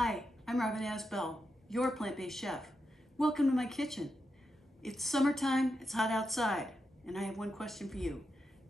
Hi, I'm Robin Asbell, your plant-based chef. Welcome to my kitchen. It's summertime, it's hot outside, and I have one question for you.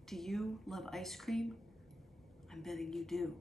Do you love ice cream? I'm betting you do.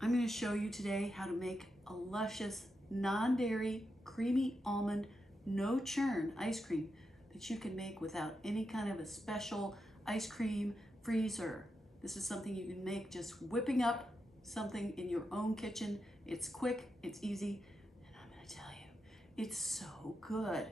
I'm going to show you today how to make a luscious, non-dairy, creamy almond, no churn ice cream that you can make without any kind of a special ice cream freezer. This is something you can make just whipping up something in your own kitchen. It's quick, it's easy, and I'm gonna tell you, it's so good.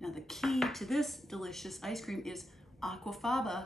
Now the key to this delicious ice cream is aquafaba,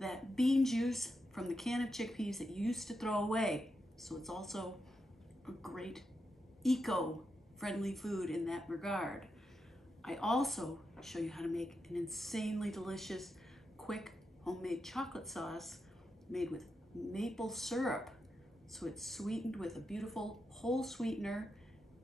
that bean juice from the can of chickpeas that you used to throw away. So it's also a great eco-friendly food in that regard. I also show you how to make an insanely delicious, quick homemade chocolate sauce made with maple syrup. So it's sweetened with a beautiful whole sweetener,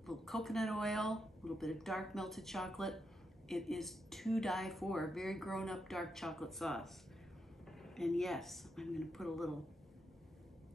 a little coconut oil, a little bit of dark melted chocolate. It is to die for, very grown up dark chocolate sauce. And yes, I'm gonna put a little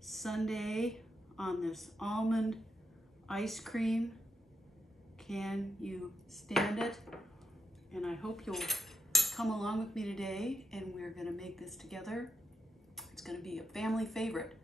sundae on this almond ice cream. Can you stand it? And I hope you'll come along with me today and we're gonna make this together. It's gonna be a family favorite.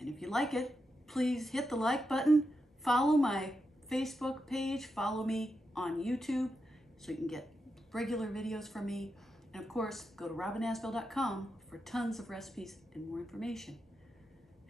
And if you like it, please hit the like button, follow my Facebook page, follow me on YouTube so you can get regular videos from me. And of course, go to robinasbell.com for tons of recipes and more information.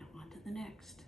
Now on to the next.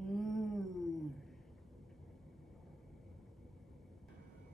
Mmm.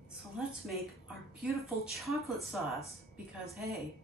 So let's make our beautiful chocolate sauce because hey,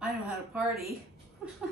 I know how to party. so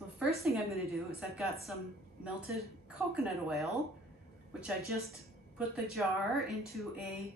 the first thing I'm gonna do is I've got some melted coconut oil, which I just put the jar into a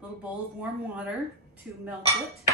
little bowl of warm water to melt it.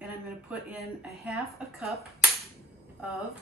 And I'm gonna put in a half a cup of,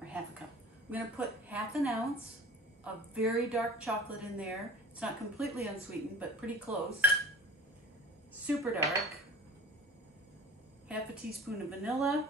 or half a cup. I'm gonna put half an ounce of very dark chocolate in there it's not completely unsweetened, but pretty close. Super dark. Half a teaspoon of vanilla.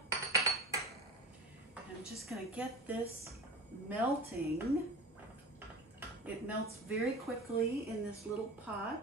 I'm just gonna get this melting. It melts very quickly in this little pot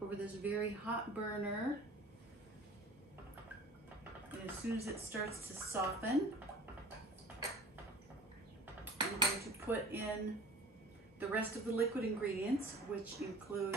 over this very hot burner. And as soon as it starts to soften, I'm going to put in the rest of the liquid ingredients, which include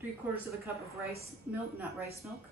three quarters of a cup of rice milk, not rice milk,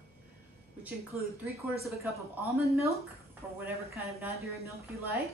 which include three quarters of a cup of almond milk, or whatever kind of non-dairy milk you like,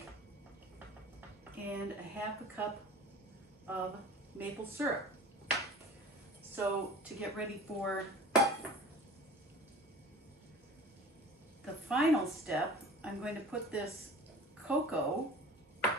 and a half a cup of maple syrup. So to get ready for the final step, I'm going to put this cocoa, and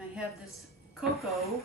I have this cocoa,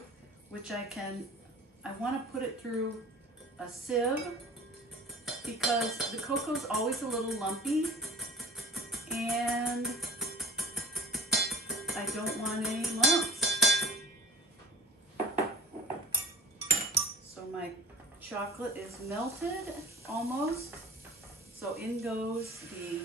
which I can, I want to put it through a sieve because the cocoa is always a little lumpy and I don't want any lumps. So my chocolate is melted almost. So in goes the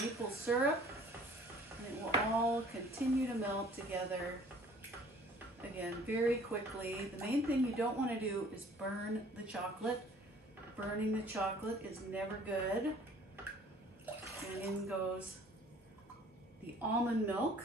maple syrup and it will all continue to melt together again very quickly. The main thing you don't want to do is burn the chocolate. Burning the chocolate is never good. And in goes the almond milk.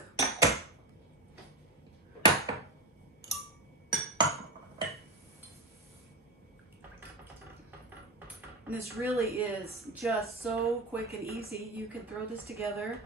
And this really is just so quick and easy. You can throw this together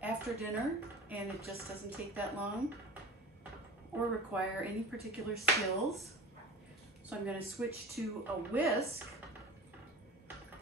after dinner and it just doesn't take that long or require any particular skills. So I'm going to switch to a whisk.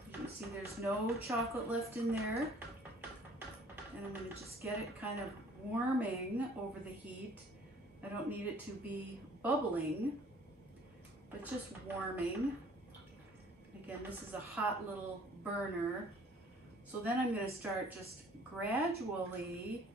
You can see there's no chocolate left in there. And I'm going to just get it kind of warming over the heat. I don't need it to be bubbling, but just warming. Again, this is a hot little burner. So then I'm going to start just gradually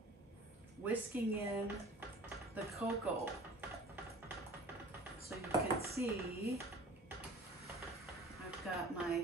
whisking in the cocoa. So you can see I've got my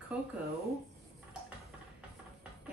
cocoa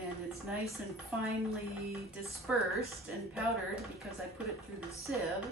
and it's nice and finely dispersed and powdered because I put it through the sieve.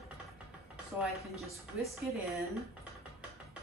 So I can just whisk it in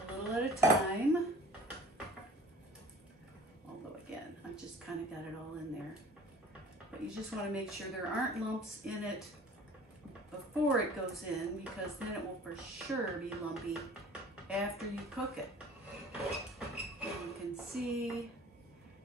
a little at a time. Although again, I've just kind of got it all in there. But you just want to make sure there aren't lumps in it before it goes in because then it will for sure be lumpy after you cook it. And you can see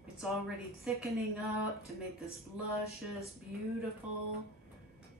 it's already thickening up to make this luscious, beautiful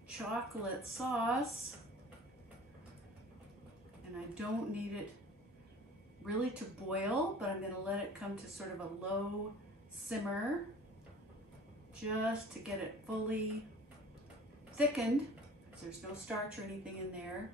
chocolate sauce. And I don't need it really to boil, but I'm gonna let it come to sort of a low simmer just to get it fully thickened. There's no starch or anything in there.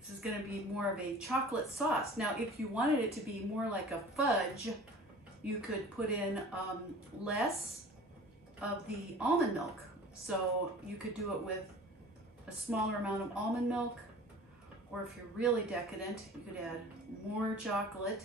This is gonna be more of a chocolate sauce. Now, if you wanted it to be more like a fudge, you could put in um, less of the almond milk. So you could do it with a smaller amount of almond milk, or if you're really decadent, you could add more chocolate.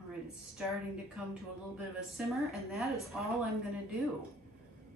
All right, it's starting to come to a little bit of a simmer, and that is all I'm gonna do.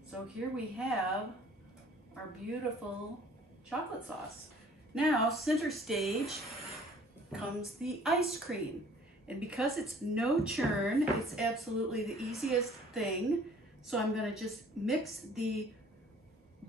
So here we have our beautiful chocolate sauce. Now, center stage comes the ice cream. And because it's no churn, it's absolutely the easiest thing. So I'm gonna just mix the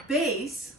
base.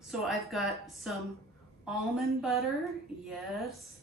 So I've got some almond butter, yes,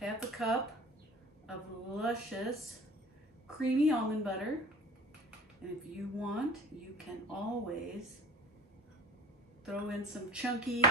half a cup of luscious creamy almond butter. And if you want, you can always throw in some chunky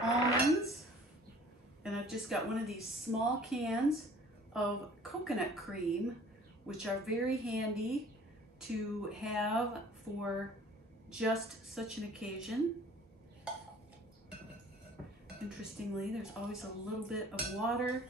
almonds. And I've just got one of these small cans of coconut cream, which are very handy to have for just such an occasion. Interestingly, there's always a little bit of water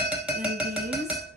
in these.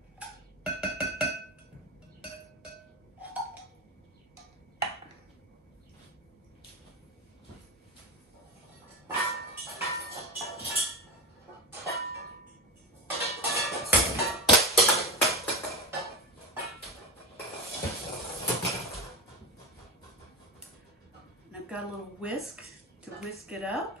Got a little whisk to whisk it up.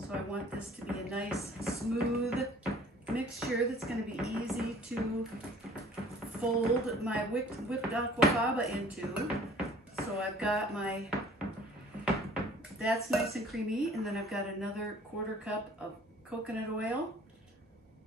So I want this to be a nice smooth mixture that's going to be easy to fold my whipped, whipped aquafaba into. So I've got my, that's nice and creamy, and then I've got another quarter cup of coconut oil,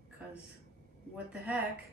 because what the heck,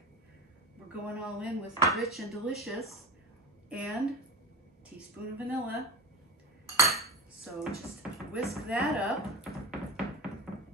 we're going all in with rich and delicious, and teaspoon of vanilla. So just whisk that up.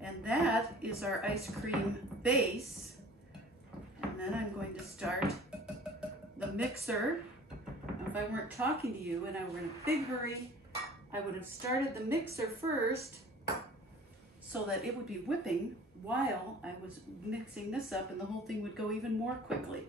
And that is our ice cream base. And then I'm going to start the mixer. If I weren't talking to you and I were in a big hurry, I would have started the mixer first so that it would be whipping while I was mixing this up and the whole thing would go even more quickly.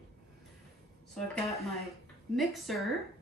So I've got my mixer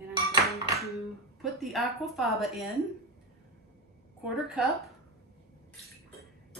and I'm going to put the aquafaba in, quarter cup.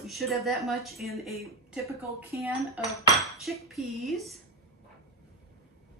You should have that much in a typical can of chickpeas.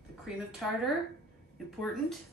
The cream of tartar, important,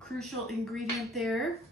crucial ingredient there.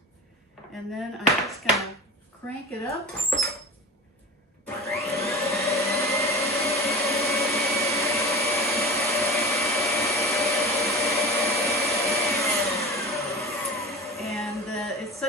And then I'm just gonna crank it up.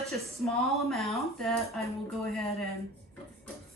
Such a small amount that I will go ahead and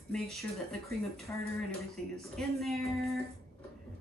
make sure that the cream of tartar and everything is in there.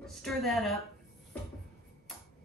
Stir that up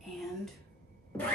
and away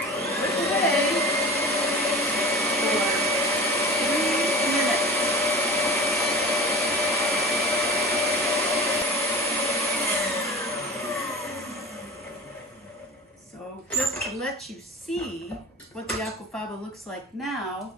So just to let you see what the aquafaba looks like now,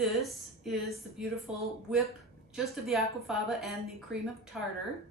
this is the beautiful whip just of the aquafaba and the cream of tartar.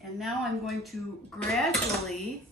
And now I'm going to gradually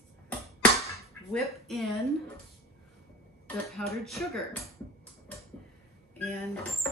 whip in the powdered sugar. And this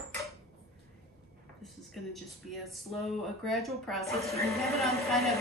is going to just be a slow, a gradual process. You can have it on kind of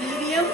medium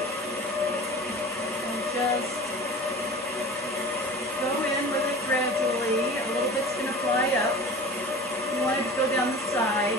I wanted to go down the side.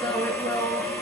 So it will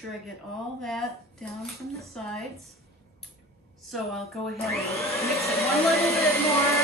sure I get all that down from the sides. So I'll go ahead and mix it one little bit more.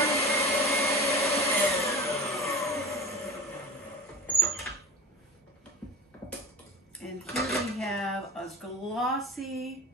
And here we have a glossy,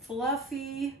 fluffy,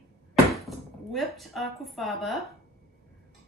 whipped aquafaba,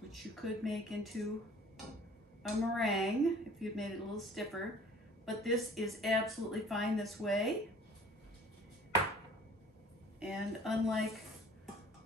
which you could make into a meringue if you'd made it a little stiffer. But this is absolutely fine this way. And unlike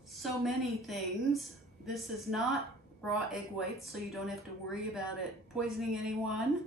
so many things, this is not raw egg whites, so you don't have to worry about it poisoning anyone.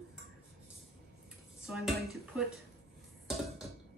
So I'm going to put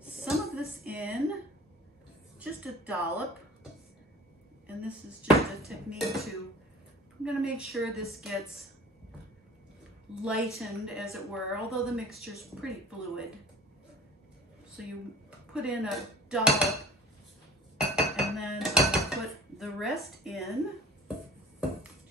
some of this in, just a dollop. And this is just a technique to, I'm gonna make sure this gets lightened as it were, although the mixture's pretty fluid. So you put in a dollop and then I put the rest in.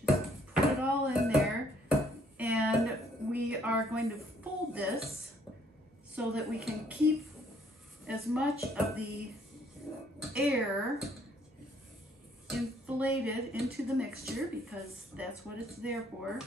Just put it all in there. And we are going to fold this so that we can keep as much of the air inflated into the mixture because that's what it's there for.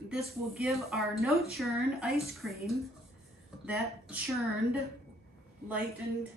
This will give our no churn ice cream that churned, lightened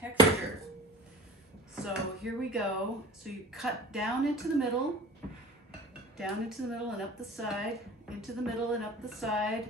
texture. So here we go. So you cut down into the middle, down into the middle and up the side, into the middle and up the side,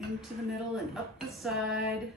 into the middle and up the side.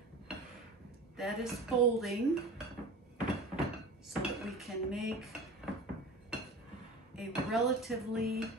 That is folding so that we can make a relatively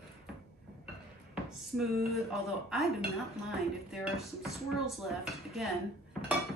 smooth, although I do not mind if there are some swirls left. Again,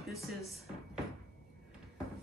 this is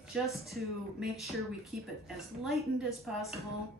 just to make sure we keep it as lightened as possible.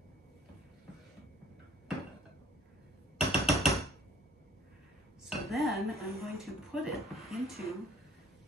So then I'm going to put it into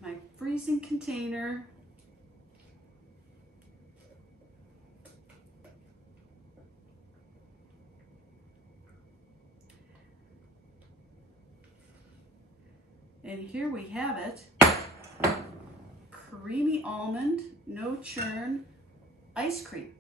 my freezing container. And here we have it. Creamy almond, no churn, ice cream.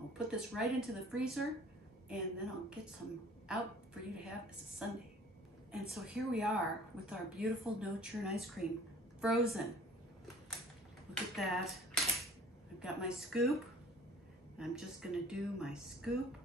I'll put this right into the freezer and then I'll get some out for you to have as a sundae. And so here we are with our beautiful no churn ice cream, frozen. Look at that. I've got my scoop. I'm just gonna do my scoop.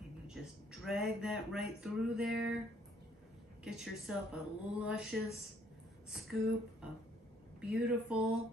And you just drag that right through there. Get yourself a luscious scoop of beautiful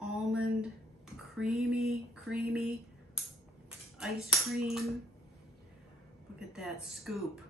almond, creamy, creamy ice cream. Look at that scoop.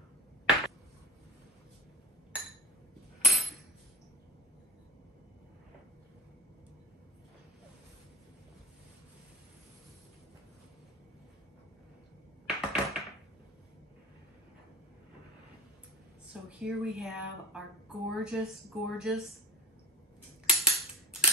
So here we have our gorgeous, gorgeous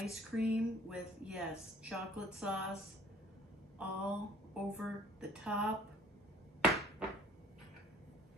ice cream with, yes, chocolate sauce all over the top.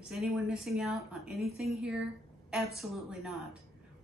Is anyone missing out on anything here? Absolutely not.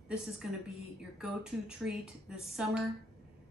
This is gonna be your go-to treat this summer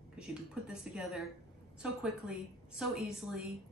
because you can put this together so quickly, so easily.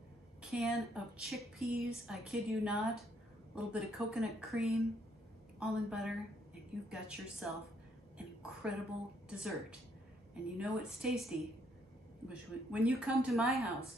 Can of chickpeas, I kid you not, a little bit of coconut cream, almond butter, and you've got yourself an incredible dessert. And you know it's tasty, when you come to my house,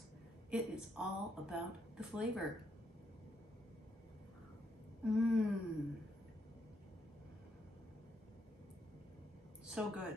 it is all about the flavor. Mmm. So good.